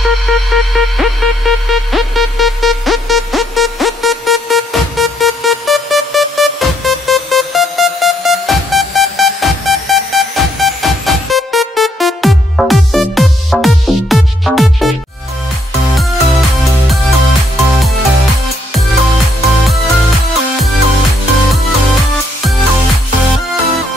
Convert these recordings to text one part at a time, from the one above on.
Thank you.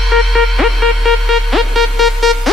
Thank you.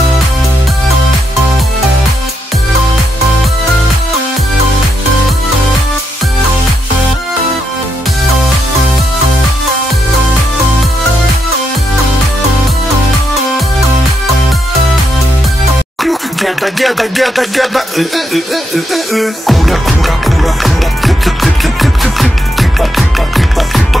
kura Tip tip tip tip tip tip tip Типа типа типа типа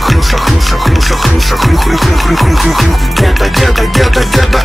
Хруша хруша хруша хруша хрю хрю хрю хрю хрю хрю хрю Гета гета гета гета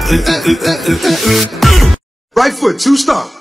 Right foot, two stomp.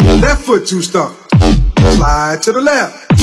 Left foot, two stomp. Slide to the left.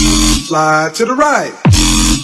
Slide to the right.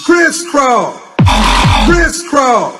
Crisscross. Crisscross.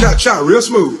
Cha cha, real smooth.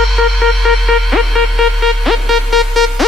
Thank you.